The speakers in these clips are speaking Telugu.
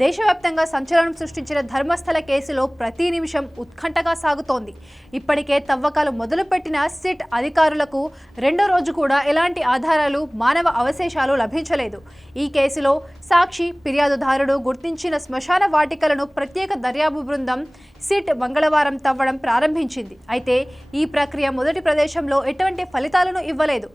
దేశవ్యాప్తంగా సంచలనం సృష్టించిన ధర్మస్థల కేసులో ప్రతి నిమిషం ఉత్కంఠగా సాగుతోంది. ఇప్పటికే తవ్వకాలు మొదలుపెట్టిన సిట్ అధికారులకు రెండో రోజు కూడా ఎలాంటి ఆధారాలు మానవ అవశేషాలు లభించలేదు. ఈ కేసులో సాక్షి ఫిర్యాదుదారుడు గుర్తించిన శ్మశాన వాటికలను ప్రత్యేక దర్యాప్తు బృందం సిట్ మంగళవారం తవ్వడం ప్రారంభించింది. అయితే ఈ ప్రక్రియ మొదటి ప్రదేశంలో ఎటువంటి ఫలితాలను ఇవ్వలేదు.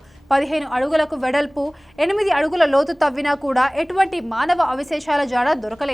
పదిహేను అడుగులకు వెడల్పు ఎనిమిది అడుగుల లోతు తవ్వినా కూడా ఎటువంటి మానవ అవశేషాల జాడ దొరకలేదు.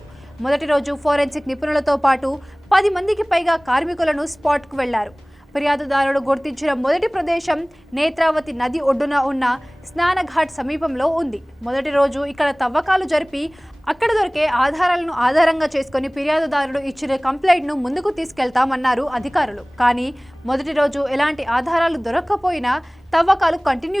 మొదటి రోజు ఫోరెన్సిక్ నిపుణులతో పాటు పది మందికి పైగా కార్మికులను స్పాట్కు వెళ్ళారు. ఫిర్యాదుదారుడు గుర్తించిన మొదటి ప్రదేశం నేత్రావతి నది ఒడ్డున ఉన్న స్నానఘాట్ సమీపంలో ఉంది. మొదటి రోజు ఇక్కడ తవ్వకాలు జరిపి అక్కడ దొరికే ఆధారాలను ఆధారంగా చేసుకొని ఫిర్యాదుదారుడు ఇచ్చిన కంప్లైంట్ను ముందుకు తీసుకెళ్తామన్నారు అధికారులు. కానీ మొదటి రోజు ఎలాంటి ఆధారాలు దొరక్కపోయినా తవ్వకాలు కంటిన్యూ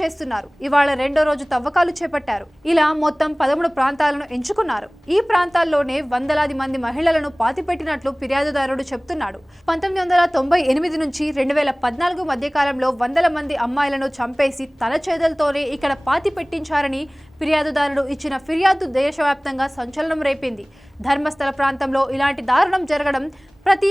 చేస్తున్నారు. ఇవాళ రెండో రోజు తవ్వకాలు చేపట్టారు. ఇలా మొత్తం పదమూడు ప్రాంతాలను ఎంచుకున్నారు. ఈ ప్రాంతాల్లోనే వందలాది మంది మహిళలను పాతిపెట్టినట్లు ఫిర్యాదుదారుడు చెప్తున్నాడు. పంతొమ్మిది వందల తొంభై ఎనిమిది నుంచి రెండు వేల పద్నాలుగు మధ్యకాలంలో వందల మంది అమ్మాయిలను చంపేసి తన చేతులతోనే ఇక్కడ పాతి పెట్టించారని ఫిర్యాదుదారుడు ఇచ్చిన ఫిర్యాదు దేశవ్యాప్తంగా సంచలనం రేపింది. ధర్మస్థల ప్రాంతంలో ఇలాంటి దారుణం జరగడం ప్రతి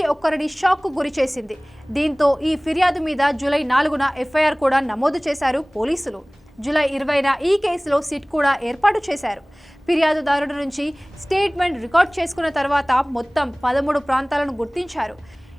ఒక్కరిని షాక్కు గురి చేసింది. దీంతో ఈ ఫిర్యాదు మీద జూలై నాలుగున ఎఫ్ఐఆర్ కూడా నమోదు చేశారు పోలీసులు. జూలై ఇరవైన ఈ కేసులో సిట్ కూడా ఏర్పాటు చేశారు. ఫిర్యాదుదారుడి నుంచి స్టేట్మెంట్ రికార్డ్ చేసుకున్న తర్వాత మొత్తం పదమూడు ప్రాంతాలను గుర్తించారు.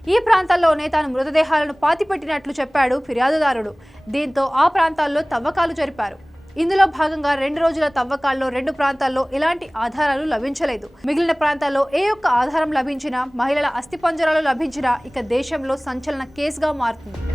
ఈ ప్రాంతాల్లోనే తాను మృతదేహాలను పాతిపెట్టినట్లు చెప్పాడు ఫిర్యాదుదారుడు. దీంతో ఆ ప్రాంతాల్లో తవ్వకాలు జరిపారు. ఇందులో భాగంగా రెండు రోజుల తవ్వకాల్లో రెండు ప్రాంతాల్లో ఎలాంటి ఆధారాలు లభించలేదు. మిగిలిన ప్రాంతాల్లో ఏ ఒక్క ఆధారం లభించినా మహిళల అస్థిపంజరాలు లభించినా ఇక దేశంలో సంచలన కేసుగా మారుతుంది.